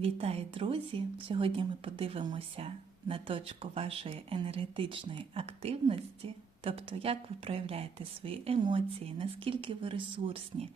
Вітаю, друзі! Сьогодні ми подивимося на точку вашої енергетичної активності, тобто як ви проявляєте свої емоції, наскільки ви ресурсні,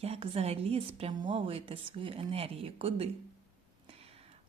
як взагалі спрямовуєте свою енергію, куди.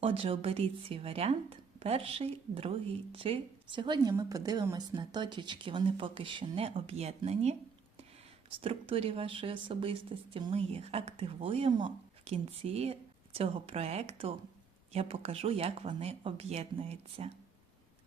Отже, оберіть свій варіант, перший, другий чи сьогодні ми подивимось на точечки, вони поки що не об'єднані в структурі вашої особистості. Ми їх активуємо в кінці цього проєкту. Я покажу, як вони об'єднуються.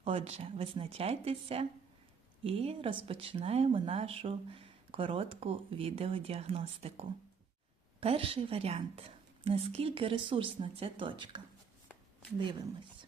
Отже, визначайтеся і розпочинаємо нашу коротку відеодіагностику. Перший варіант. Наскільки ресурсна ця точка? Дивимось.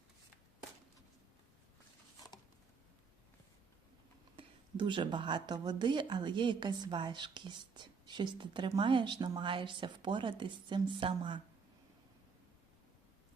Дуже багато води, але є якась важкість. Щось ти тримаєш, намагаєшся впоратись з цим сама.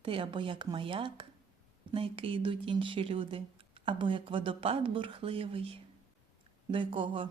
Ти або як маяк, на який йдуть інші люди, або як водопад бурхливий, до якого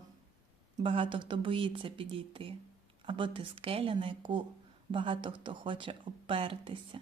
багато хто боїться підійти, або ти скеля, на яку багато хто хоче обпертися,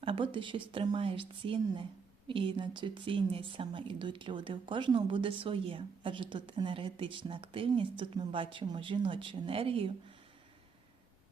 або ти щось тримаєш цінне, і на цю цінність саме йдуть люди. У кожного буде своє, адже тут енергетична активність, тут ми бачимо жіночу енергію,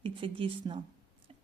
і це дійсно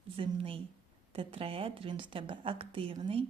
земний тетраед, він в тебе активний,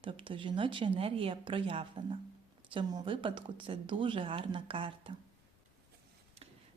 тобто жіноча енергія проявлена. В цьому випадку це дуже гарна карта.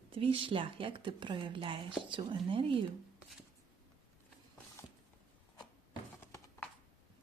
Твій шлях, як ти проявляєш цю енергію?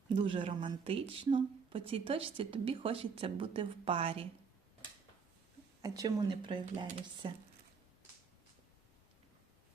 Дуже романтично. По цій точці тобі хочеться бути в парі. А чому не проявляєшся?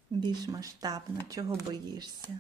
Більш масштабно, чого боїшся?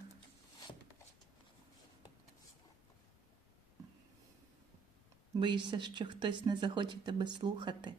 Боїшся, що хтось не захоче тебе слухати,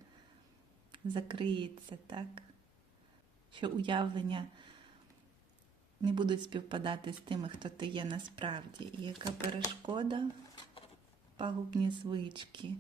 закриється, так? Що уявлення не будуть співпадати з тими, хто ти є насправді. І яка перешкода? Пагубні звички.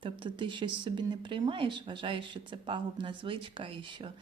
Тобто ти щось собі не приймаєш, вважаєш, що це пагубна звичка і що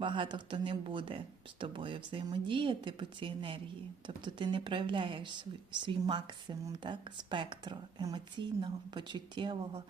багато хто не буде з тобою взаємодіяти по цій енергії. Тобто ти не проявляєш свій, свій максимум, так, спектру емоційного, почуттєвого,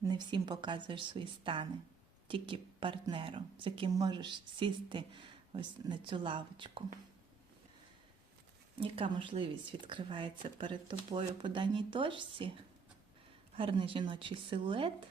не всім показуєш свої стани, тільки партнеру, з яким можеш сісти ось на цю лавочку. Яка можливість відкривається перед тобою по даній точці? Гарний жіночий силует.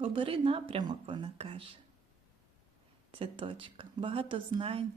Обери напрямок, вона каже. Це точка. Багато знань,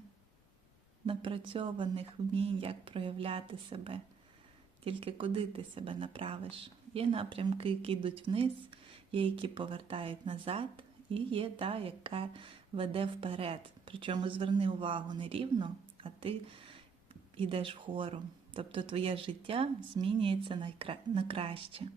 напрацьованих вмінь, як проявляти себе, тільки куди ти себе направиш. Є напрямки, які йдуть вниз, є, які повертають назад, і є та, яка веде вперед. Причому зверни увагу не рівно, а ти йдеш вгору. Тобто твоє життя змінюється на, кра... на краще.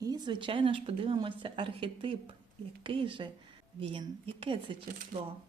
І, звичайно ж, подивимося архетип. Який же він? Яке це число?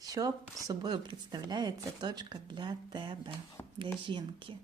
Що собою представляє ця точка для тебе, для жінки?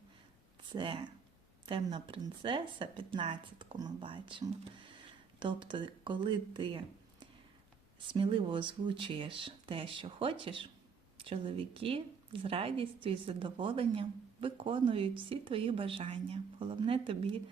Це темна принцеса, 15-ку ми бачимо. Тобто, коли ти сміливо озвучуєш те, що хочеш, чоловіки з радістю і задоволенням виконують всі твої бажання. Головне тобі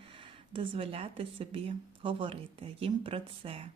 дозволяти собі говорити їм про це.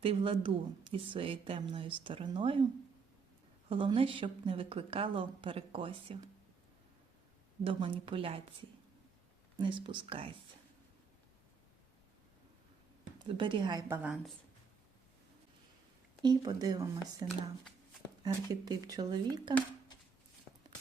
Ти в ладу із своєю темною стороною. Головне, щоб не викликало перекосів до маніпуляцій. Не спускайся. Зберігай баланс. І подивимося на архетип чоловіка.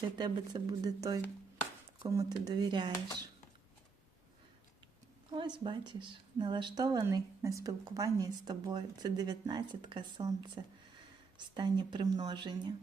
Для тебе це буде той, кому ти довіряєш. Ось бачиш, налаштований на спілкуванні з тобою. Це 19-ка сонце в стані примноження.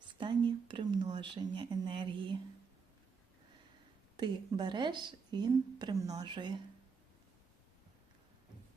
В стані примноження енергії. Ти береш, він примножує.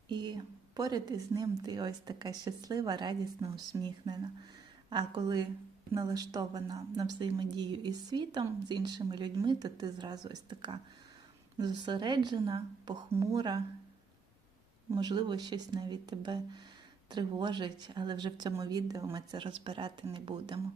І поряд із ним ти ось така щаслива, радісна, усміхнена. А коли налаштована на взаємодію із світом, з іншими людьми, то ти зразу ось така зосереджена, похмура, можливо, щось навіть тебе тривожить, але вже в цьому відео ми це розбирати не будемо.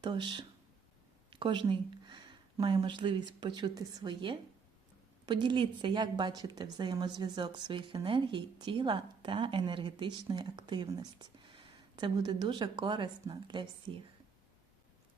Тож, кожний має можливість почути своє. Поділіться, як бачите взаємозв'язок своїх енергій, тіла та енергетичної активності. Це буде дуже корисно для всіх.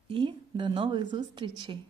І до нових зустрічей!